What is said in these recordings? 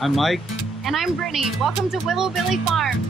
I'm Mike. And I'm Brittany. Welcome to Willow Billy Farms.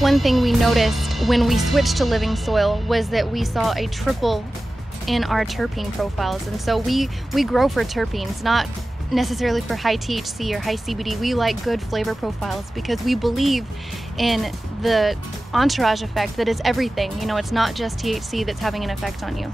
One thing we noticed when we switched to living soil was that we saw a triple in our terpene profiles. And so we, we grow for terpenes, not necessarily for high THC or high CBD. We like good flavor profiles because we believe in the entourage effect that is everything. You know, it's not just THC that's having an effect on you.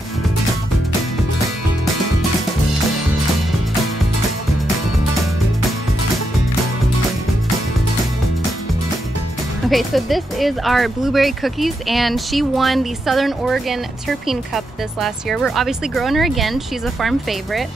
Okay, so this is our blueberry cookies, and she won the Southern Oregon Terpene Cup this last year. We're obviously growing her again. She's a farm favorite,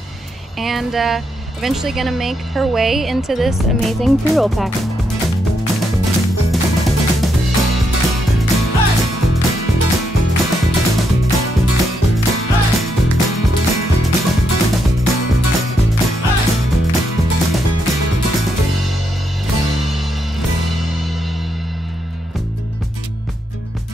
and uh, eventually gonna make her way into this amazing pre-roll pack.